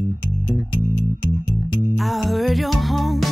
I heard you're home.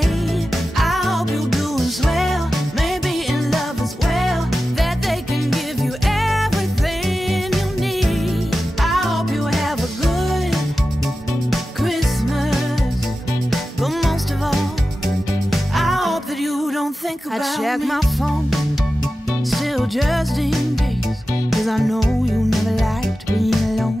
think about I check me. my phone, still just in case, cause I know you never liked being alone.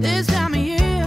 This time of year,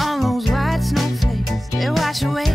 all those white snowflakes, they wash away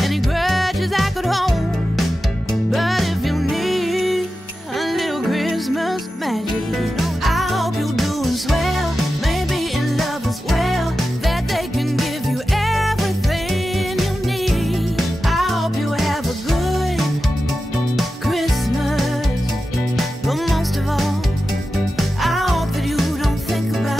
any grudges I could hold. But if you need a little Christmas magic,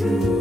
true.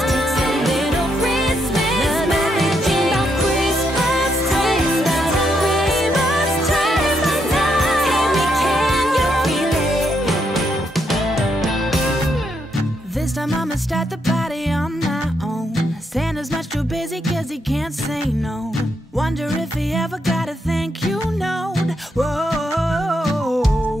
gonna start the party on my own. Santa's much too busy cause he can't say no. Wonder if he ever got a thank you note. Whoa.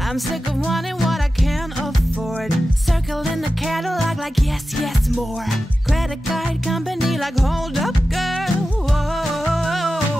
I'm sick of wanting what I can't afford. Circling the catalog like yes, yes, more. Credit card company like hold up, girl. Whoa.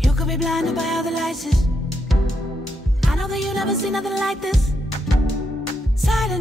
You could be blinded by all the lights. I know that you never see nothing like this.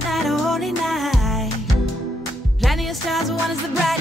That holy night. Plenty of stars, but one is the bright.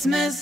Christmas